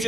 Ех,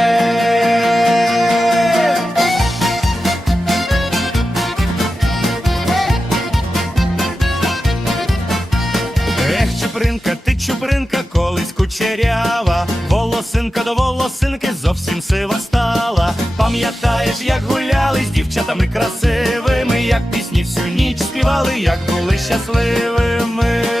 Чупринка, ти чупринка, колись кучерява, волосинка до волосинки зовсім сива стала. Пам'ятаєш, як гуляли з дівчатами красивими, як пісні всю ніч співали, як були щасливими.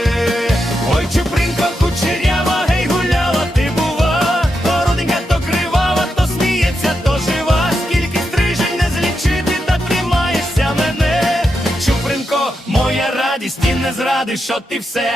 Радість, і не зради, що ти все.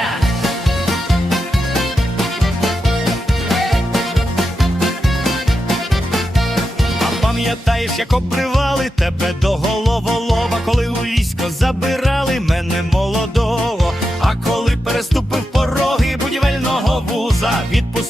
А пам'ятаєш, як обривали тебе до головолова, коли у військо забирали мене молодого. А коли переступив пороги будівельного вуза, відпустив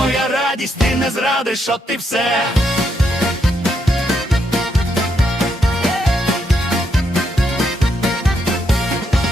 моя радість, ти не зрадиш, що ти все.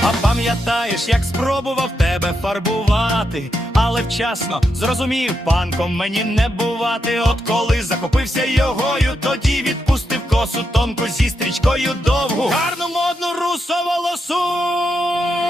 А пам'ятаєш, як спробував тебе фарбувати, але вчасно зрозумів, панком мені не бувати. От коли захопився йогою, тоді відпустив косу тонку зі стрічкою довгу. Гарну модну русо волосу.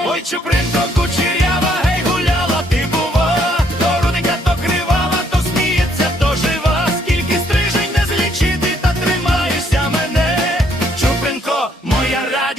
Ой, чупринко, кучерява,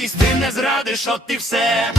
радість, ти не зрадиш, от ти все.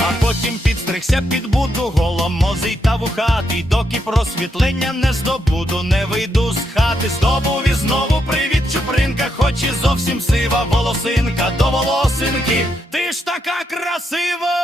А потім підстригся під буду голомозий та вухатий, доки просвітлення не здобуду, не вийду з хати. Здобув і знову привіт, чупринка, хоч і зовсім сива волосинка до волосинки. Ти ж така красива.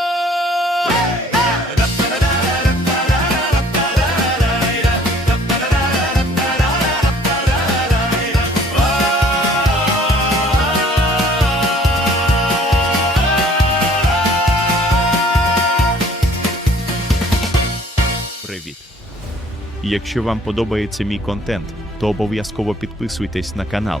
Якщо вам подобається мій контент, то обов'язково підписуйтесь на канал.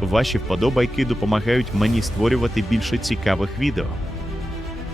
Ваші вподобайки допомагають мені створювати більше цікавих відео.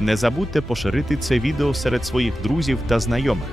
Не забудьте поширити це відео серед своїх друзів та знайомих.